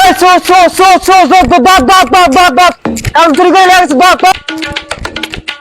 ওই সো সো সো সো সো দপ দপ দপ দপ দপ কারণ চুরি করে লাগছে দপ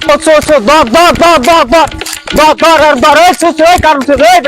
দপ সো সো দপ দপ দপ দপ দপ দপ দপ আর দর ওই সো সো কারণ চুরি ওই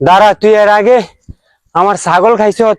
দাঁড়া তুই এর আগে আমার ছাগল খাইছত,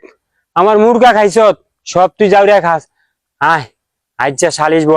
আমার মুরগা খাইছত, সব তুই যাউরিয়া খাস। আয়, আজ যা সালিশ বো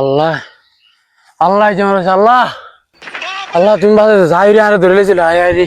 আল্লাহ আল্লাহ আল্লাহ। আল্লাহ, তুমি বাদে যাইরে আর ধরে লেছিল আয় আয়।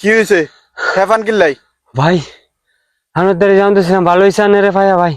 কি হয়েছে? হেফান কিল্লাই? ভাই আমার দ্বারা জানতেছিলাম ভালো হয়েছে রে ভাইয়া ভাই?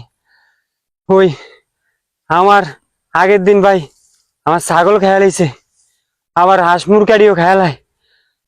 ওই, আমার আগের দিন ভাই, আমার ছাগল খেয়ালাইছে আবার হাঁস মুরকাড়িও খেয়ালায়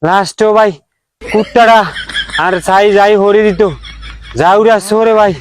লাস্টও ভাই, কুত্তাটা আর ছাই যাই হরি দিত। যাউরা সোরে ভাই,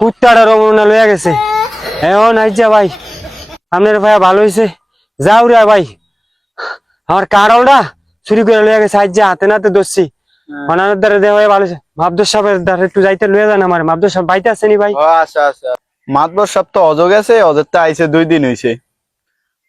কুত্তাটা রমনা লইয়া গেছে। এখন আইজা ভাই, আপনার ভাইয়া ভালো হয়েছে যাউরা ভাই। আমার কারলটা চুরি করে লইয়া গেছে, আইজা হাতে নাতে দোষছি অনানের দ্বারা দেওয়া হয়ে ভালো মাবদুর সাহেবের দ্বারা একটু যাইতে লইয়া যান আমার। মাবদুর সাহেব বাইতে আসেনি ভাই? আচ্ছা আচ্ছা। মাতবর সব তো অজ গেছে অজেরটা আইছে দুই দিন হইছে।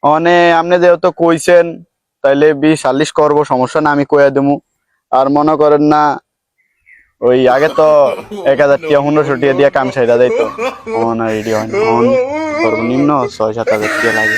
মানে আপনি যেহেতু কইছেন তাইলে বি সালিশ করব সমস্যা না আমি কইয়া দেবো আর মনে করেন না ওই আগে তো এক হাজার টিয়া পনেরোশো টিয়া দিয়ে কাম সাইডা যাইত। অন রেডি হয় অন সর্বনিম্ন ছয় সাত হাজার টিয়া লাগে।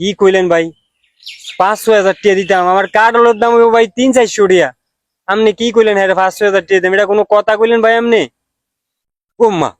কি কইলেন ভাই? পাঁচশো হাজার টিয়া দিতাম আমার কার্ডলের দাম হইবো ভাই তিন চারশো টিয়া। আপনি কি কইলেন হ্যাঁ পাঁচশো হাজার টিয়া দেন এটা কোনো কথা কইলেন ভাই আপনি ওম্মা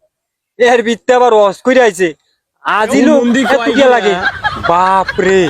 এর বিত্তে আবার অস করে আইছে। আজিলো লাগে? বাপ রে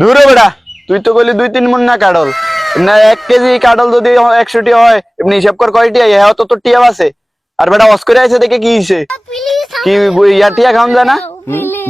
দূরে বেড়া তুই তো কইলি দুই তিন মন না কাডল না এক কেজি কাডল যদি একশো টিয়া হয় এমনি হিসাব কর কয় টিয়া হ্যাঁ তো তোর টিয়া আছে আর বেটা অস করে আইছে দেখে কি হইছে? কি ইয়া টিয়া খাম জানা না?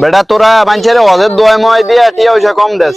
বেটা তোরা মানুষের অজের দোয় ময় দিয়া টিয়া হইছে কম দেস।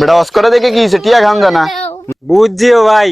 বেটা অস করে দেখে কি হইছে? টিয়া খাম যায় না। বুঝছিও ভাই।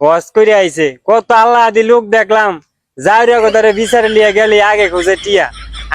অস করে আইছে কত আল্লাহ আদি লোক দেখলাম যাওরিয়া কথারে বিচারে লিয়া গেলি আগে খুঁজে টিয়া।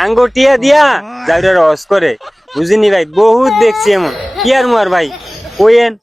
আঙ্গো টিয়া দিয়া যাওরিয়া অস করে। বুঝিনি ভাই বহুত দেখছি এমন। কি আর মুয়ার ভাই? কইেন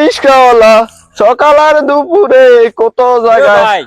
রিস্কাওয়ালা সকাল আর দুপুরে কত জায়গায়? ভাই?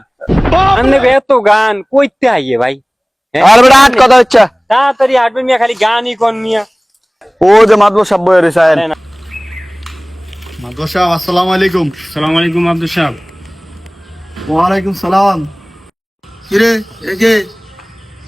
আপনি এত গান কইতে আইয়ে ভাই? হ্যাঁ? আর বেটা আট কথা হচ্ছে। তাড়াতাড়ি আটবেন মিয়া খালি গানই কোন মিয়া। ও যে মাতবো সব বইয়ের সাহেব সাহেব আসসালামু আলাইকুম। সালাম আলাইকুম আব্দুল সাহেব। ওয়ালাইকুম সালাম। কিরে একে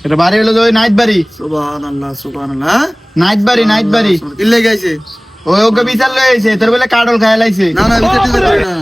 এটা বাড়ি হলো যে ওই নাইট বাড়ি সুবহানাল্লাহ সুবহানাল্লাহ নাইট বাড়ি নাইট বাড়ি ইল্লে গেছে? ওই ওকে বিচার লয়ে আইছে তোর বলে কাডল খায় লাইছে। না না ভিতর টিতর করে না।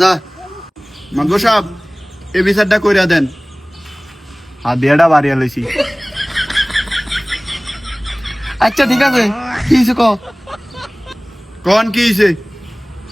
যা। মাতবো সাহেব এই বিচারটা কইরা দেন। আর দিয়াটা বাড়ি লইছি আচ্ছা ঠিক আছে। কি কোন কি হইছে?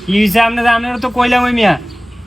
কি আপনি আপনারা তো কইলাম ওই মিয়া।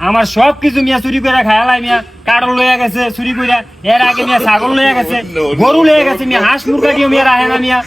আমার সব কিছু মিয়া চুরি করে খায়ালাই মিয়া। কাটল লইয়া গেছে চুরি করে এর আগে মিয়া ছাগল লইয়া গেছে গরু লইয়া গেছে মিয়া হাঁস মুরগা দিও মিয়া রাহে না মিয়া।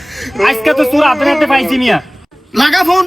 আজকে তো চোর হাতে হাতে পাইছি মিয়া। লাগা ফোন।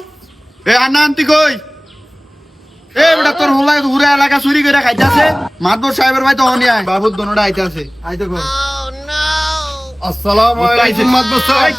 এ আন্না আন্তি কই? এ বেটা তোর হোলা ঘুরে এলাকা চুরি করে খাইতাছে। মাতবর সাহেবের ভাই তো অনি আয়। বাবুর দনোটা আইতাছে। আইতো কর আসসালামু আলাইকুম মাতবর সাহেব।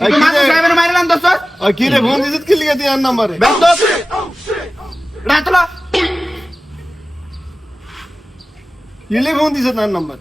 মাতবর সাহেবের মাইরালাম তো স্যার কি রে ফোন দিছিস কি লিখে দিয়ার নম্বরে? বেদ রাতলা ইলে ফোন দিছে তার নম্বর?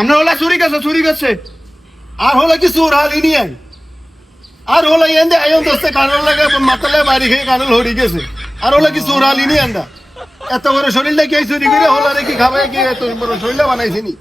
আমরা ওলা চুরি করছে চুরি করছে। আর হলো কি সুর হালি নিয়ে আই আর হলো এন্দে আয়ন দস্তে কানল লাগে মাতালে বাড়ি খেয়ে কানল হরি গেছে। আর হলো কি সুর হালি নিয়ে আন্দা এত বড় শরীরটা কি চুরি করে হলো রে কি খাবে কি এত বড় শরীরটা বানাইছে নি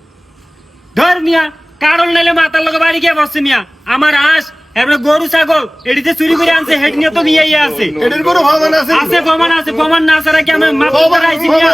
ধর মিয়া কাটল নাইলে মাথার লগে বাড়ি গিয়ে বসছে মিয়া। আমার হাঁস এবারে গরু ছাগল এটিতে চুরি করে আনছে হেড নিয়ে তো মিয়া ইয়ে আছে এটার কোনো ভাবনা আছে? আছে প্রমাণ আছে প্রমাণ না ছাড়া কি আমি মাপ খবর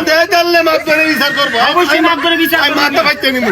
দেয় তাহলে মাপ করে বিচার করব। অবশ্যই মাপ করে বিচার করব মাথা। নিমু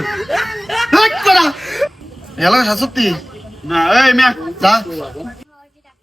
লাগ করা। এলা শাসতি না এই মিয়া। যা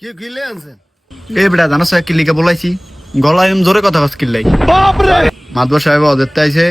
কি গিলে আনছেন এই বেটা জানো বলাইছি? গলায় এম জোরে কথা কস কিল্লাই। মাতবর সাহেব অদেরতে আইছে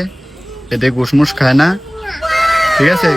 এতে খায় না। ঠিক আছে?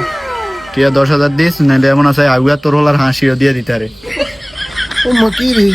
টিয়া দশ হাজার দিস নাইলে এমন আছে আগুয়া তোর হলার হাসিও দিয়ে দিতে আরে ও মা কি রে?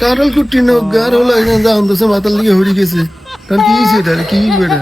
কারল কুটি হলো একজন যা মাতাল দিকে হরি গেছে। কারণ কি এটা? কি বেটা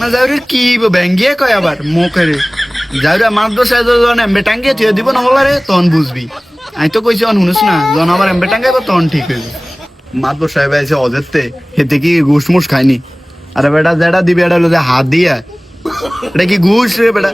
না যাওরে কি ব্যাঙ্গিয়ে কয় আবার? মুখের যাওরে মাতবর সাহেব যখন এমবে টাঙ্গিয়ে তুই দিব না হলারে তখন বুঝবি। আমি তো কইছি অন শুনিস না যখন আমার এমবে টাঙ্গাইব তখন ঠিক হইব। মাতবর সাহেব আইছে অজেরতে হেতে কি ঘুষমুস খায়নি। আরে বেটা যেটা দিবি এটা হলো যে হাত দিয়া এটা কি ঘুষ রে বেটা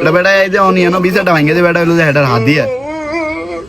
এটা বেটা এই যে অনিয়ন বিচারটা ভাঙে যে বেটা হলো যে হেটার হাদিয়া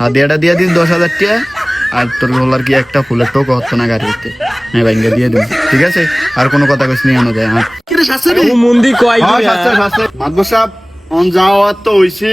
হাদিয়াটা দিয়ে দিস দশ হাজার টাকা আর তোর বলার কি একটা ফুলের টোক হতো না গাড়িতে আমি ভাঙ্গে দিয়ে দিবি ঠিক আছে? আর কোনো কথা কইস নিয়ে আনো যায় হ্যাঁ কিরে শাস্তি ও মন্দির কয় মাদবর সাহেব অন যাওয়ার তো হইছি।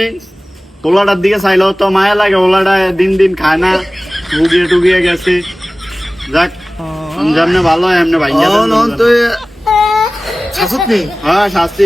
তোলাটার দিকে চাইলেও তো মায়া লাগে ওলাটা দিন দিন খায় না। টুগিয়ে টুগিয়ে গেছে। যাক যেমনে ভালো হয় এমনি ভাইয়া হ্যাঁ শাস্তি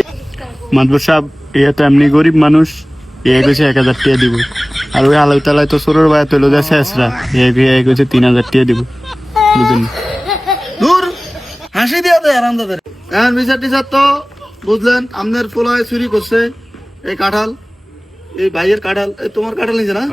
মাদবর সাহেব এ তো এমনি গরিব মানুষ এ গেছে এক হাজার টাকা দিব। আর ওই তালায় তো সরোর ভাই তৈল যা শেষরা এ গেছে তিন হাজার টাকা দিব। বুঝলেন? দূর হাসি দিয়া দে আরাম দাদা এখন বিচার টিচার তো বুঝলেন আপনার পোলায় চুরি করছে এই কাঁঠাল এই ভাইয়ের কাঁঠাল এই তোমার কাঁঠাল নিছে না?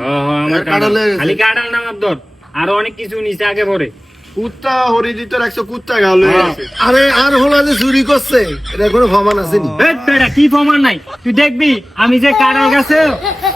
কাঁঠাল। খালি কাটাল না আরও অনেক কিছু নিচে আগে পরে কুত্তা হরি দিতে রাখছো কুত্তা গাল আরে আর হলো যে চুরি করছে এটা কোনো প্রমাণ আসেনি। বেটা কি প্রমাণ নাই? তুই দেখবি আমি যে গাছে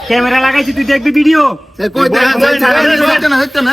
ক্যামেরা লাগাইছি তুই দেখবি ভিডিও? কই দেখা যায় না হইতে না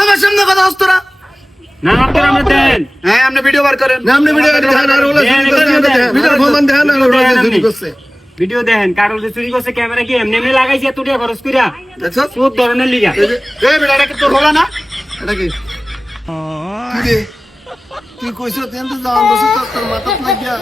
আমার সামনে কথা না না আপনার আমরা দেন। হ্যাঁ আপনি ভিডিও বার করেন। না আপনি ভিডিও দেখেন আর হলো চুরি করছে ভিডিও প্রমাণ দেখেন আর হলো চুরি করছে। ভিডিও দেখেন কারণ যে চুরি করছে ক্যামেরা কি এমনি এমনি লাগাইছি টাকা খরচ কইরা দেখছ? তোর ধরনের লিগা। এই তোর হলো না? এটা কি? তুই কইছ তেন তো যাওয়ান দোষ তোর মাথা লাগিয়া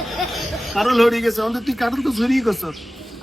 কারণ লড়ি গেছে অন্ত তুই কারণ তো চুরি করছ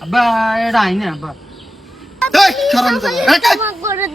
আব্বা এটা আইনা আব্বা। করে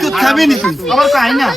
তুই তুই আবার কাই না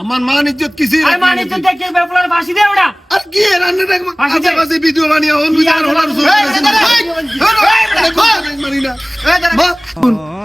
আমার মান ইজ্জত কিছুই আরে মানে তো দেখে বেপলার ফাঁসি দে ওটা আর কি এর রান্না দেখ ফাঁসি দে। বাজে ভিডিও বানিয়ে অন বিদার হলার চুরি মারি না।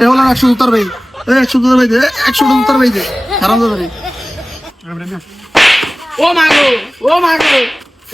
এ হলার 100 উত্তর ভাই। এ 100 উত্তর ভাই দে 100 উত্তর ভাই দে। ও মাগো ও মাগো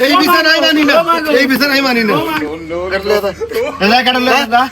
এই বিচার নাই মানি না। এই বিচার নাই মানি না। এটা কাটলে দা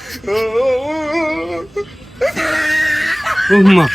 ও মা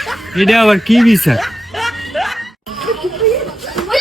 এটা আবার কি বিচার?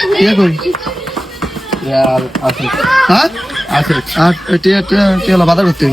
কই? আছে হ্যাঁ? আছে আর এটা টিয়া টিয়া বাধা করতে?